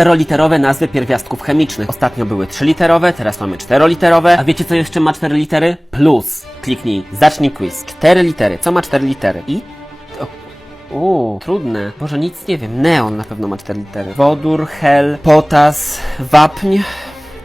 Czteroliterowe nazwy pierwiastków chemicznych. Ostatnio były trzyliterowe, teraz mamy czteroliterowe. A wiecie co jeszcze ma cztery litery? Plus. Kliknij, zacznij quiz. Cztery litery. Co ma cztery litery? I? Uuu, trudne. Boże, nic nie wiem. Neon na pewno ma cztery litery. Wodór, hel, potas, wapń.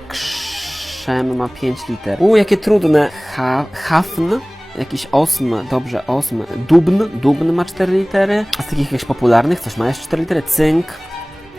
Krzem ma pięć liter. Uuu, jakie trudne. Ha, hafn. Jakiś osm, dobrze, osm. Dubn, dubn ma cztery litery. A z takich jakichś popularnych coś ma jeszcze cztery litery. Cynk,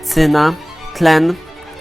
cyna, tlen,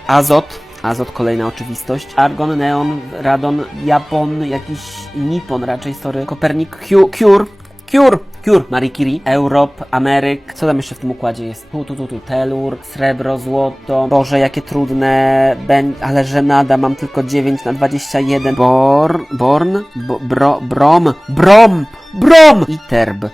azot. Azot, kolejna oczywistość. Argon, neon, radon, japon, jakiś nipon raczej, sorry. Kopernik, Cu- cure, cure, cure, Marie Curie, Europ, Ameryk. Co tam jeszcze w tym układzie jest? Tu, tu, tu, tu, telur, srebro, złoto. Boże, jakie trudne. Ben, ale żenada, mam tylko 9 na 21. Bor, born, bo, bro, brom, brom, brom! I terb.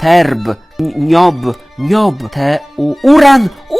Terb, niob, niob, te, u, uran, uran!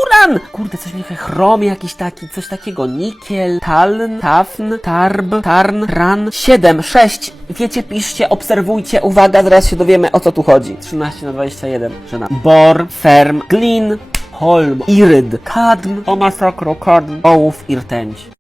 Kurde, coś mi chrom jakiś taki, coś takiego, nikiel, taln, tafn, tarb, tarn, ran, 7, 6, wiecie, piszcie, obserwujcie, uwaga, zaraz się dowiemy o co tu chodzi. 13 na 21, żena. Bor, ferm, glin, holm, iryd, kadm, o masakro, kadm, ołów i rtęć.